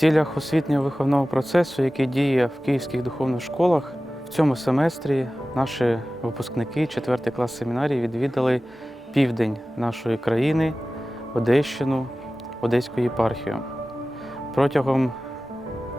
цілях освітнього виховного процесу, який діє в київських духовних школах, в цьому семестрі наші випускники 4 клас семінарії відвідали південь нашої країни, Одещину, Одеську єпархію. Протягом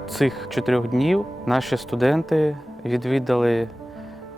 цих чотирьох днів наші студенти відвідали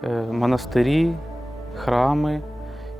е, монастирі, храми,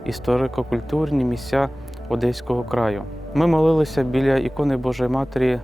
історико-культурні місця Одеського краю. Ми молилися біля ікони Божої Матері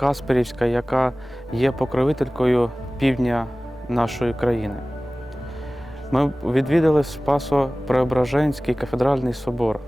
Касперівська, яка є покровителькою півдня нашої країни. Ми відвідали Спасо-Преображенський кафедральний собор.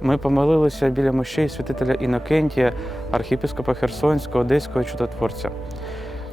Ми помолилися біля мощей святителя Інокентія, архіпископа Херсонського, Одеського чудотворця,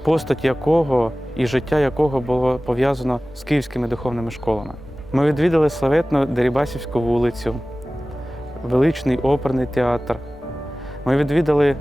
постать якого і життя якого було пов'язано з київськими духовними школами. Ми відвідали славетну Дерибасівську вулицю, величний оперний театр. Ми відвідали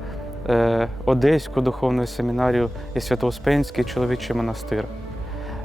Одеську духовну семінарію і Свято-Успенський чоловічий монастир,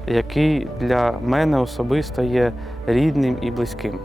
який для мене особисто є рідним і близьким.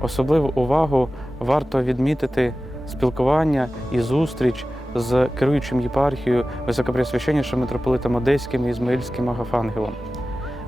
Особливу увагу варто відмітити спілкування і зустріч з керуючим єпархією високопресвященнішим митрополитом Одеським і Ізмаїльським Агафангелом.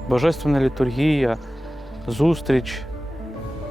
Божественна літургія, зустріч,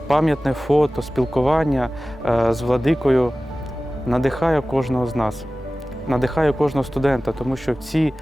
пам'ятне фото, спілкування е, з владикою надихає кожного з нас, надихає кожного студента, тому що ці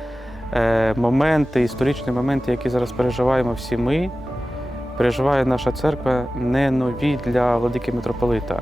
е, моменти, історичні моменти, які зараз переживаємо всі ми, переживає наша церква, не нові для владики митрополита.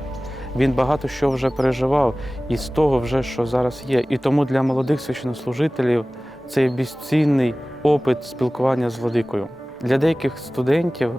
Він багато що вже переживав із того, вже, що зараз є. І тому для молодих священнослужителів це безцінний опит спілкування з владикою. Для деяких студентів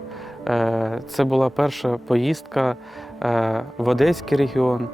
е, це була перша поїздка е, в Одеський регіон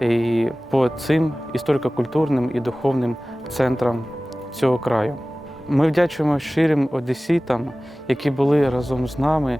і по цим історико-культурним і духовним центрам цього краю. Ми вдячуємо щирим одеситам, які були разом з нами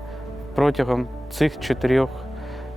протягом цих чотирьох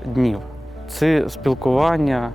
днів. Це спілкування,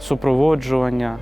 супроводжування,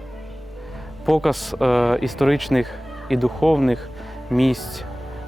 показ е, історичних і духовних місць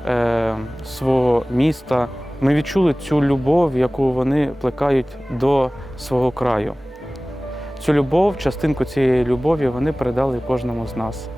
е, свого міста. Ми відчули цю любов, яку вони плекають до свого краю. Цю любов, частинку цієї любові вони передали кожному з нас.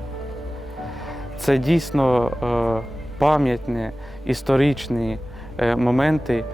Це дійсно е, пам'ятні, історичні е, моменти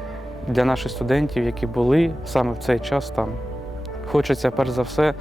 для наших студентів, які були саме в цей час там. Хочеться перш за все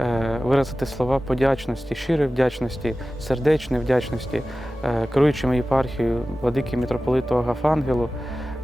е, виразити слова подячності, щирої вдячності, сердечної вдячності керуючим єпархією, владикі митрополиту Агафангелу,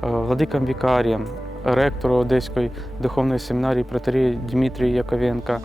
владикам вікаріям, ректору Одеської духовної семінарії протерії Дмитрію Яковенка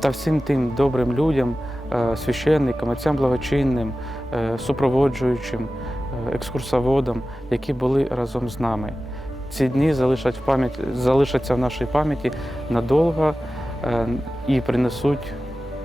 та всім тим добрим людям, е, священникам, отцям благочинним, е, супроводжуючим, е, екскурсоводам, які були разом з нами. Ці дні залишать в пам'ять, залишаться в нашій пам'яті надовго і принесуть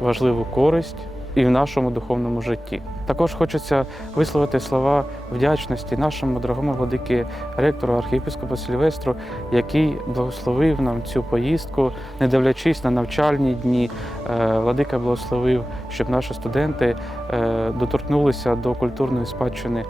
важливу користь і в нашому духовному житті. Також хочеться висловити слова вдячності нашому дорогому владикі ректору архієпископу Сильвестру, який благословив нам цю поїздку, не дивлячись на навчальні дні. Е, Владика благословив, щоб наші студенти е, доторкнулися до культурної спадщини,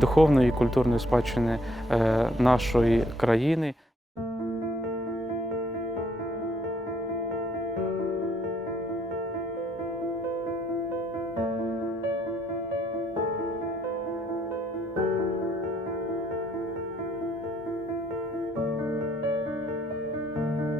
духовної і культурної спадщини е, нашої країни.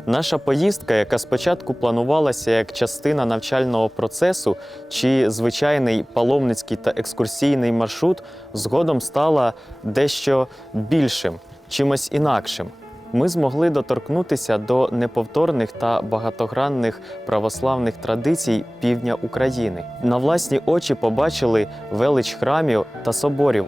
Наша поїздка, яка спочатку планувалася як частина навчального процесу чи звичайний паломницький та екскурсійний маршрут, згодом стала дещо більшим, чимось інакшим. Ми змогли доторкнутися до неповторних та багатогранних православних традицій півдня України. На власні очі побачили велич храмів та соборів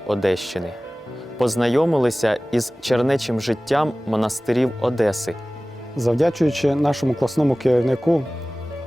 Одещини, познайомилися із чернечим життям монастирів Одеси. Завдячуючи нашому класному керівнику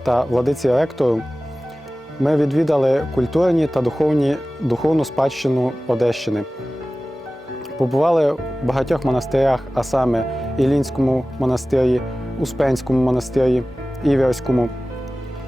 та владиці ректору, ми відвідали культурні та духовні, духовну спадщину Одещини. Побували в багатьох монастирях, а саме Ілінському монастирі, Успенському монастирі, Іверському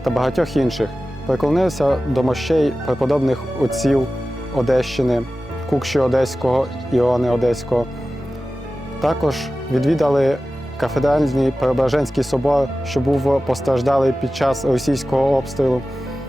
та багатьох інших. Приклонилися до мощей преподобних отців Одещини, Кукші Одеського, Іони Одеського. Також відвідали кафедральний Преображенський собор, що був постраждалий під час російського обстрілу.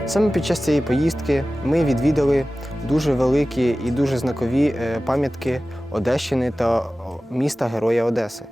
Саме під час цієї поїздки ми відвідали дуже великі і дуже знакові е, пам'ятки Одещини та міста Героя Одеси.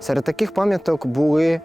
Серед таких пам'яток були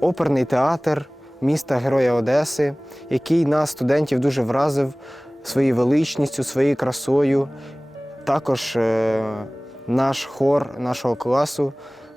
оперний театр міста Героя Одеси, який нас, студентів, дуже вразив своєю величністю, своєю красою. Також е, наш хор нашого класу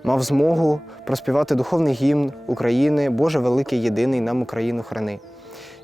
мав змогу проспівати духовний гімн України Боже великий єдиний нам Україну храни.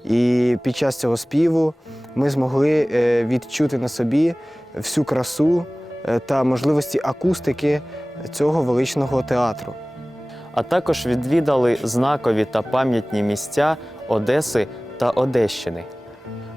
І під час цього співу ми змогли е, відчути на собі всю красу е, та можливості акустики цього величного театру. а також відвідали знакові та пам'ятні місця Одеси та Одещини.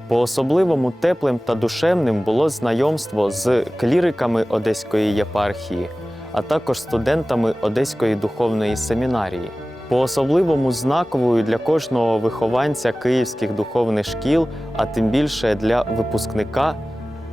По-особливому теплим та душевним було знайомство з кліриками Одеської єпархії, а також студентами Одеської духовної семінарії. По-особливому знаковою для кожного вихованця київських духовних шкіл, а тим більше для випускника,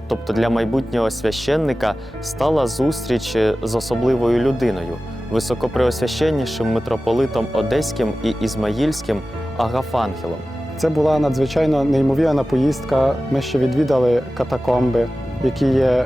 тобто для майбутнього священника, стала зустріч з особливою людиною, високопреосвященнішим митрополитом Одеським і Ізмаїльським Агафангелом. Це була надзвичайно неймовірна поїздка. Ми ще відвідали катакомби, які є,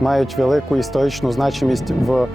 мають велику історичну значимість в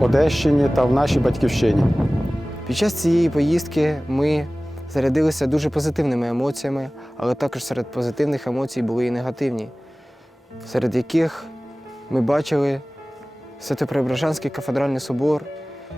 Одещині та в нашій батьківщині. Під час цієї поїздки ми зарядилися дуже позитивними емоціями, але також серед позитивних емоцій були і негативні, серед яких ми бачили Святопреображенський кафедральний собор,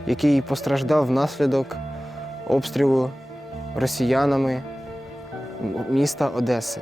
який постраждав внаслідок обстрілу росіянами міста Одеси.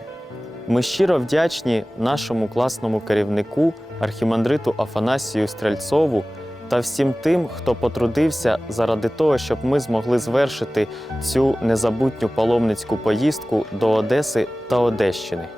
Ми щиро вдячні нашому класному керівнику, архімандриту Афанасію Стрельцову та всім тим, хто потрудився заради того, щоб ми змогли звершити цю незабутню паломницьку поїздку до Одеси та Одещини.